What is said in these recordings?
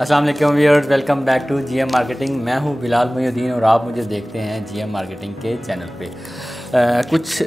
अस्सलाम वालेकुम viewers welcome back to GM marketing. मैं हूँ बिलाल मुहीद्दीन और आप मुझे देखते हैं जीएम मार्केटिंग के चैनल पे। आ, कुछ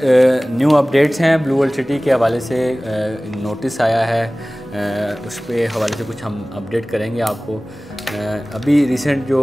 न्यू अपडेट्स हैं। ब्लू वर्ल्ड सिटी के हवाले से नोटिस आया है। आ, उस पे हवाले से कुछ हम अपडेट करेंगे आपको। अभी रिसेंट जो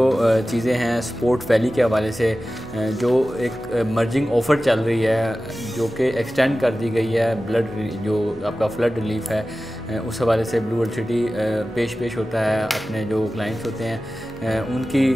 चीज़ें हैं स्पोर्ट वैली के हवाले से जो एक मर्जिंग ऑफ़र चल रही है, जो कि एक्सटेंड कर दी गई है ब्लड जो आपका फ्लड रिलीफ है उस हवाले से ब्लू वर्ल्ड सिटी पेश पेश होता है, अपने जो क्लाइंट्स होते हैं उनकी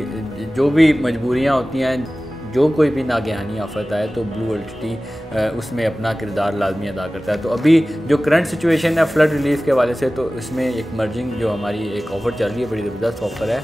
जो भी मजबूरियाँ होती हैं जो कोई भी नागहानी आफत आए तो ब्लू वर्ल्ड उसमें अपना किरदार लाजमी अदा करता है। तो अभी जो करंट सिचुएशन है फ्लड रिलीफ के हवाले से तो इसमें एक मर्जिंग जो हमारी एक ऑफ़र चल रही है, बड़ी ज़बरदस्त ऑफ़र है।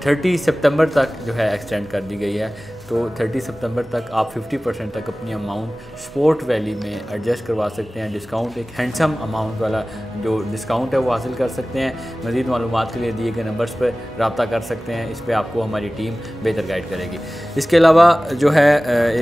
थर्टी सितंबर तक जो है एक्सटेंड कर दी गई है। तो 30 सितंबर तक आप 50 परसेंट तक अपनी अमाउंट स्पोर्ट वैली में एडजस्ट करवा सकते हैं। डिस्काउंट एक हैंडसम अमाउंट वाला जो डिस्काउंट है वो हासिल कर सकते हैं। मज़ीद मालूम के लिए दिए गए नंबर्स पर रबता कर सकते हैं। इस पर आपको हमारी टीम बेहतर गाइड करेगी। इसके अलावा जो है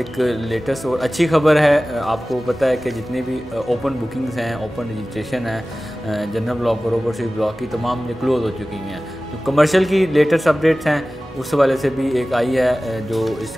एक लेटेस्ट और अच्छी खबर है। आपको पता है कि जितनी भी ओपन बुकिंग्स हैं ओपन रजिस्ट्रेशन है जनरल ब्लॉक और ओवरसीज ब्लॉक की तमाम ये क्लोज़ हो चुकी हैं। तो कमर्शियल की लेटेस्ट अपडेट्स हैं। उस वाले से भी एक आई है जो इस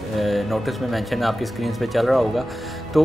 नोटिस में मेंशन है, आपकी स्क्रीन पे चल रहा होगा। तो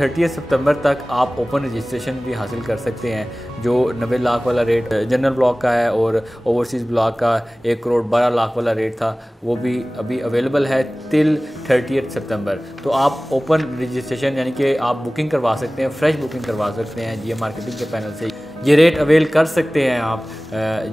थर्टी सितंबर तक आप ओपन रजिस्ट्रेशन भी हासिल कर सकते हैं, जो नबे लाख वाला रेट जनरल ब्लॉक का है और ओवरसीज़ ब्लॉक का एक करोड़ बारह लाख वाला रेट था, वो भी अभी अवेलेबल है तिल थर्टी सितंबर। तो आप ओपन रजिस्ट्रेशन यानी कि आप बुकिंग करवा सकते हैं फ्रेश बुकिंग करवा सकते हैं जी मार्केटिंग के पैनल से ये रेट अवेल कर सकते हैं आप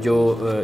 जो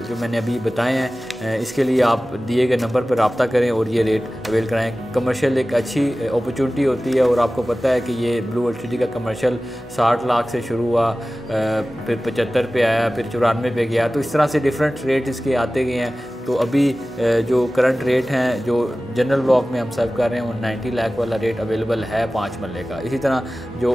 जो मैंने अभी बताए हैं। इसके लिए आप दिए गए नंबर पर रबता करें और ये रेट अवेल कराएँ। कमर्शियल एक अच्छी अपॉर्चुनिटी होती है और आपको पता है कि ये ब्लू एल का कमर्शियल साठ लाख से शुरू हुआ फिर पचहत्तर पे आया, फिर चौरानवे पे गया। तो इस तरह से डिफरेंट रेट इसके आते गए हैं। तो अभी जो करंट रेट हैं, जो जनरल ब्लॉक में हम सर्व कर रहे हैं, वो 90 लाख वाला रेट अवेलेबल है पाँच मरले का। इसी तरह जो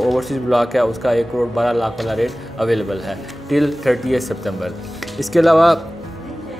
ओवरसीज़ ब्लॉक है, उसका एक करोड़ बारह लाख वाला रेट अवेलेबल है टिल थर्टी सितंबर इसके अलावा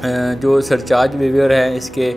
जो सरचार्ज बिहेवियर है, इसके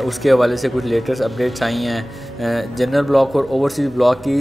उसके हवाले से कुछ लेटेस्ट अपडेट्स आई हैं। जनरल ब्लॉक और ओवरसीज़ ब्लॉक की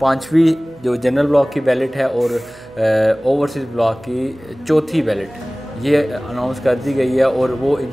पाँचवीं जो जनरल ब्लॉक की बैलेट है और ओवरसीज़ ब्लॉक की चौथी बैलेट ये अनाउंस कर दी गई है और वो इन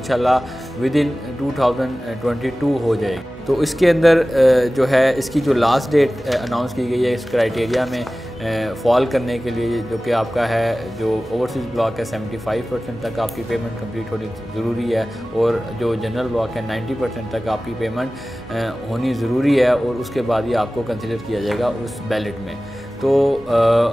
विद इन 2022 हो जाएगी। तो इसके अंदर जो है, इसकी जो लास्ट डेट अनाउंस की गई है, इस क्राइटेरिया में फॉल करने के लिए जो कि आपका है, जो ओवरसीज़ ब्लॉक है 75 परसेंट तक आपकी पेमेंट कंप्लीट होनी ज़रूरी है और जो जनरल ब्लॉक है 90 परसेंट तक आपकी पेमेंट होनी ज़रूरी है और उसके बाद ही आपको कंसिडर किया जाएगा उस बैलेट में। तो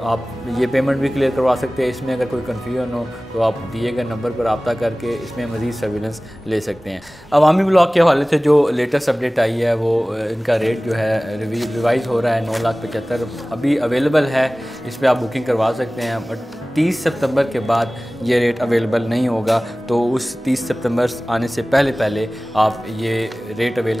आप ये पेमेंट भी क्लियर करवा सकते हैं। इसमें अगर कोई कन्फ्यूज़न हो तो आप दिए गए नंबर पर रबता करके इसमें मज़ीद सर्विलेंस ले सकते हैं। अवामी ब्लॉक के हवाले से जो लेटेस्ट अपडेट आई है, वो इनका रेट जो है रिवाइज़ हो रहा है नौ लाख पचहत्तर। अभी अवेलेबल है, इस पर आप बुकिंग करवा सकते हैं बट 30 सितंबर के बाद ये रेट अवेलेबल नहीं होगा तो उस 30 सितंबर आने से पहले पहले आप ये रेट अवेल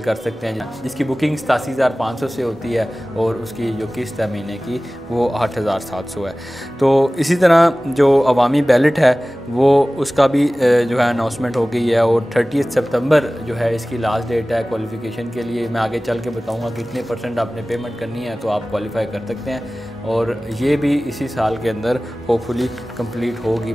कर सकते हैं। जिसकी बुकिंग सतासी हज़ार पाँच सौ से होती है और उसकी जो किस्त है महीने की, वो आठ हज़ार सात सौ है। तो इसी तरह जो अवामी बैलेट है, वो उसका भी जो है अनाउंसमेंट हो गई है और थर्टी सितंबर जो है इसकी लास्ट डेट है क्वालिफ़िकेशन के लिए। मैं आगे चल के बताऊँगा कितने परसेंट आपने पेमेंट करनी है तो आप क्वालिफाई कर सकते हैं। और ये भी इसी साल के अंदर होपफुली कंप्लीट होगी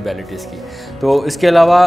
बैलेट इसकी तो इसके अलावा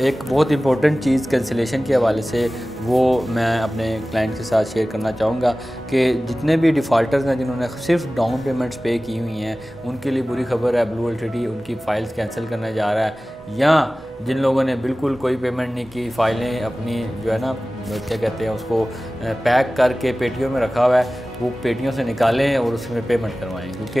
एक बहुत इंपॉर्टेंट चीज़ कैंसिलेशन के हवाले से वो मैं अपने क्लाइंट के साथ शेयर करना चाहूँगा कि जितने भी डिफ़ाल्टर्स हैं जिन्होंने सिर्फ़ डाउन पेमेंट्स पे की हुई हैं, उनके लिए बुरी खबर है ब्लू एल उनकी फ़ाइल्स कैंसिल करने जा रहा है। या जिन लोगों ने बिल्कुल कोई पेमेंट नहीं की फ़ाइलें अपनी जो है ना, क्या कहते हैं उसको पैक करके पेटियों में रखा हुआ है वो पेटियों से निकालें और उसमें पेमेंट करवाएँ। क्योंकि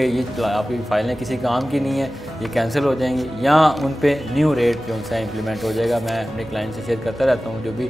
ये आपकी फ़ाइलें किसी काम की नहीं है, ये कैंसिल हो जाएँगी या उन पर न्यू रेट जो उनसे इम्प्लीमेंट हो जाएगा, मैं अपने क्लाइंट से शेयर करता रहता हूँ। जो भी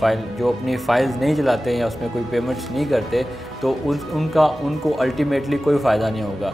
फ़ाइल जो अपनी फ़ाइल्स नहीं चलाते या उसमें कोई पेमेंट्स नहीं करते तो उन, उनका, उनको अल्टीमेटली कोई फ़ायदा नहीं होगा।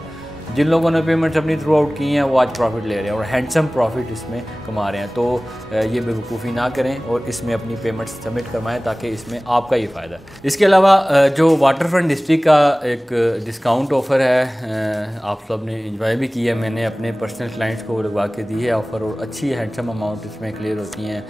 जिन लोगों ने पेमेंट्स अपनी थ्रू आउट की हैं, वो आज प्रॉफिट ले रहे हैं और हैंडसम प्रॉफिट इसमें कमा रहे हैं। तो ये बेवकूफ़ी ना करें और इसमें अपनी पेमेंट्स सबमिट करवाएँ ताकि इसमें आपका ही फ़ायदा इसके अलावा जो वाटर फ्रंट डिस्ट्रिक्ट का एक डिस्काउंट ऑफ़र है आप सबने इंजॉय भी किया मैंने अपने पर्सनल क्लाइंट्स को लगवा के दी है ऑफ़र और अच्छी हैंडसम अमाउंट इसमें क्लियर होती हैं।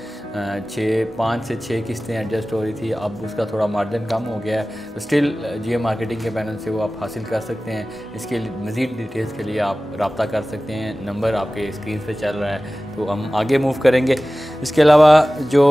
छः, पाँच से छः किस्तें एडजस्ट हो रही थी, अब उसका थोड़ा मार्जिन कम हो गया है। स्टिल जियो मार्केटिंग के पैनल से वो आप हासिल कर सकते हैं। इसके मज़ीद डिटेल्स के लिए आप रबता कर सकते हैं। नंबर आपके स्क्रीन पे चल रहा है तो हम आगे मूव करेंगे। इसके अलावा जो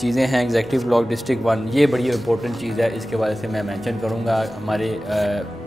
चीज़ें हैं एग्जैक्टिव ब्लॉक डिस्ट्रिक्ट वन ये बड़ी इंपॉर्टेंट चीज़ है। इसके वजह से मैं मैंशन करूँगा। हमारे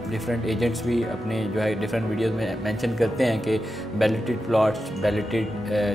डिफरेंट एजेंट्स भी अपने जो है डिफरेंट वीडियोस में मेंशन करते हैं कि बैलेटेड प्लॉट्स बैलेटेड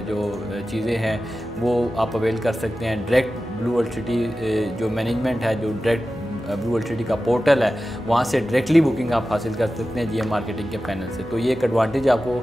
जो चीज़ें हैं, वो आप अवेल कर सकते हैं। डायरेक्ट ब्लू सिटी जो मैनेजमेंट है, जो डायरेक्ट ब्लू एल का पोर्टल है, वहाँ से डायरेक्टली बुकिंग आप हासिल कर सकते हैं जीएम मार्केटिंग के पैनल से। तो ये एक एडवांटेज आपको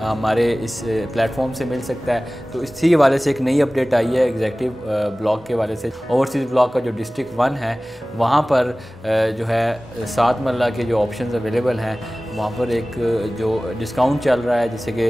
हमारे इस प्लेटफॉर्म से मिल सकता है। तो इसी वाले से एक नई अपडेट आई है एग्जैक्टिव ब्लॉक के वाले से। ओवरसीज़ ब्लॉक का जो डिस्ट्रिक्ट वन है, वहाँ पर जो है, सात मल्ला के जो ऑप्शन अवेलेबल हैं वहाँ पर एक, जो डिस्काउंट चल रहा है, जैसे कि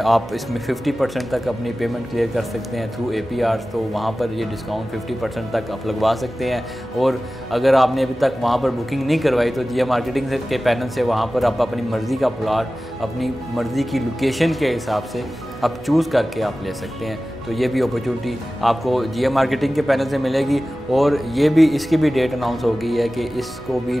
आप इसमें 50 परसेंट तक अपनी पेमेंट क्लियर कर सकते हैं थ्रू ए पी आर तो वहाँ पर ये डिस्काउंट 50 परसेंट तक आप लगवा सकते हैं। और अगर आपने अभी तक वहाँ पर बुकिंग नहीं करवाई तो जी मार्केटिंग के पैनल से वहाँ पर आप अपनी मर्ज़ी का प्लाट अपनी मर्ज़ी की लोकेशन के हिसाब से आप चूज़ करके आप ले सकते हैं। तो ये भी अपॉर्चुनिटी आपको जी मार्केटिंग के पैनल से मिलेगी और ये भी, इसकी भी डेट अनाउंस हो गई है कि इसको भी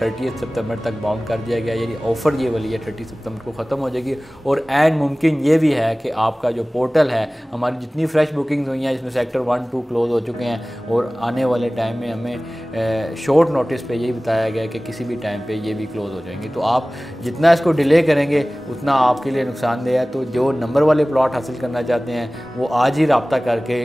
थर्टी सितंबर तक बाउंड कर दिया गया यानी ऑफ़र ये वाली है थर्टी सितंबर को ख़त्म हो जाएगी। और एंड मुमकिन ये भी है कि आपका जो पोर्टल है, हमारी जितनी फ्रेश बुकिंग्स हुई हैं इसमें सेक्टर वन टू क्लोज हो चुके हैं और आने वाले टाइम में हमें शॉर्ट नोटिस पे यही बताया गया कि किसी भी टाइम पे ये भी क्लोज़ हो जाएँगे। तो आप जितना इसको डिले करेंगे, उतना आपके लिए नुकसानदेह है। तो जो नंबर वाले प्लाट हासिल करना चाहते हैं, वो आज ही रबता करके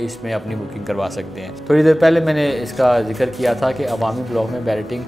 इसमें अपनी बुकिंग करवा सकते हैं। थोड़ी देर पहले मैंने इसका ज़िक्र किया था कि अवामी ब्लॉक में बैलेटिंग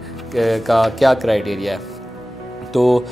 का क्या क्राइटेरिया है। तो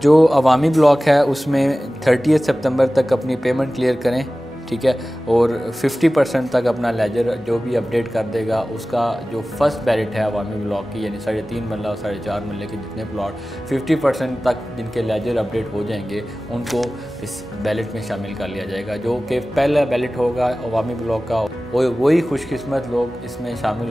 जो अवामी ब्लॉक है, उसमें थर्टी सितंबर तक अपनी पेमेंट क्लियर करें। ठीक है? और 50 परसेंट तक अपना लेजर जो भी अपडेट कर देगा, उसका जो फ़र्स्ट बैलेट है अवामी ब्लॉक की, यानी साढ़े तीन मल्ला और साढ़े चार मल्ले के जितने प्लॉट 50 परसेंट तक जिनके लेजर अपडेट हो जाएँगे, उनको इस बैलेट में शामिल कर लिया जाएगा, जो कि पहला बैलेट होगा अवामी ब्लॉक का वही खुशकस्मत लोग इसमें शामिल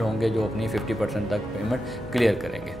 होंगे जो अपनी 50 परसेंट तक पेमेंट क्लियर करेंगे।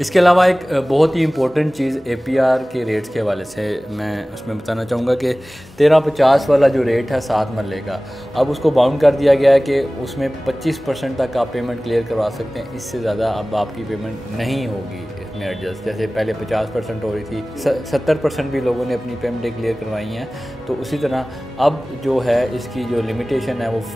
इसके अलावा एक बहुत ही इंपॉर्टेंट चीज़ एपीआर के रेट्स के हवाले से मैं उसमें बताना चाहूँगा कि तेरह पचास वाला जो रेट है सात मरले का अब उसको बाउंड कर दिया गया है कि उसमें पच्चीस परसेंट तक आप पेमेंट क्लियर करवा सकते हैं। इससे ज़्यादा अब आपकी पेमेंट नहीं होगी इसमें एडजस्ट जैसे पहले पचास परसेंट हो रही थी सत्तर परसेंट भी लोगों ने अपनी पेमेंटें क्लियर करवाई हैं। तो उसी तरह अब जो है, इसकी जो लिमिटेशन है वो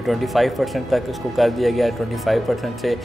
ट्वेंटी फाइव परसेंट तक उसको कर दिया गया है। ट्वेंटी फाइव परसेंट से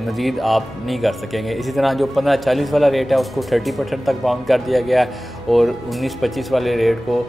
मज़ीद आप नहीं कर सकेंगे। इसी तरह जो पंद्रह चालीस वाला रेट है, उसको थर्टी परसेंट तक बाउंड कर दिया गया है और उन्नीस पच्चीस वाले रेट को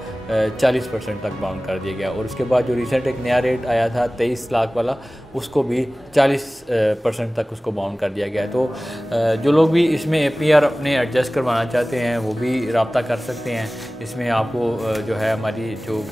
चालीस परसेंट तक बाउंड कर दिया गया और उसके बाद जो रिसेंट एक नया रेट आया था तेईस लाख वाला, उसको भी चालीस परसेंट तक उसको बाउंड कर दिया गया है। तो जो लोग भी इसमें एपीआर अपने एडजस्ट करवाना चाहते हैं, वो भी रबता कर सकते हैं। इसमें आपको जो है हमारी जो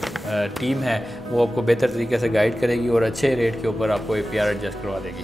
टीम है, वो आपको बेहतर तरीके से गाइड करेगी और अच्छे रेट के ऊपर आपको एपीआर एडजस्ट करवा देगी।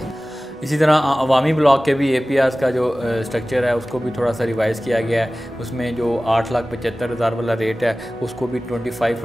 इसी तरह अवामी ब्लॉक के भी ए का जो स्ट्रक्चर है, उसको भी थोड़ा सा रिवाइज़ किया गया है। उसमें जो आठ लाख पचहत्तर हज़ार वाला रेट है, उसको भी ट्वेंटी फाइव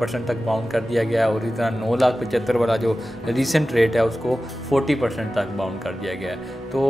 परसेंट तक बाउंड कर दिया गया है और इसी तरह नौ लाख पचहत्तर वाला जो रिसेंट रेट है, उसको फोर्टी परसेंट तक बाउंड कर दिया गया है। तो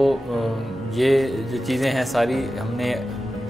ये जो चीज़ें हैं सारी, हमने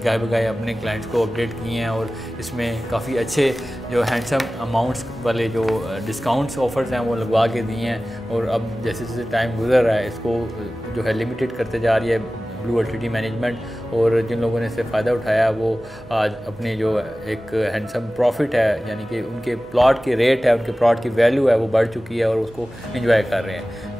गाय बगाए अपने क्लाइंट्स को अपडेट किए हैं और इसमें काफ़ी अच्छे जो हैंडसम अमाउंट्स वाले जो डिस्काउंट्स ऑफ़र्स हैं वो लगवा के दिए हैं। और अब जैसे जैसे टाइम गुजर रहा है, इसको जो है लिमिटेड करते जा रही है। ब्लू अल्टीटी मैनेजमेंट और जिन लोगों ने इससे फ़ायदा उठाया वो आज अपने जो एक हैंडसम प्रॉफिट है यानी कि उनके प्लॉट के रेट है उनके प्लॉट की वैल्यू है वो बढ़ चुकी है और उसको इन्जॉय कर रहे हैं।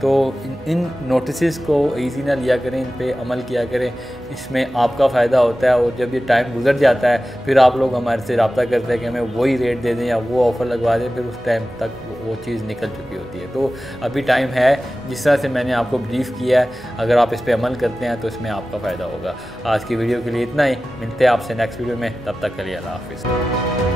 तो इन, इन नोटिस को ईजी ना लिया करें इन पर अमल किया करें इसमें आपका फ़ायदा होता है और जब ये टाइम गुजर जाता है फिर आप लोग हमारे से रबता करते हैं कि हमें वही रेट दे दें या वो ऑफ़र लगवा दें फिर उस टाइम तक वो चीज़ निकल चुकी होती है। तो अभी टाइम है, जिस तरह से मैंने आपको ब्रीफ़ किया है, अगर आप इस पर अमल करते हैं तो इसमें आपका फ़ायदा होगा। आज की वीडियो के लिए इतना ही। मिलते हैं आपसे नेक्स्ट वीडियो में। तब तक के लिए अल्लाह हाफिज़।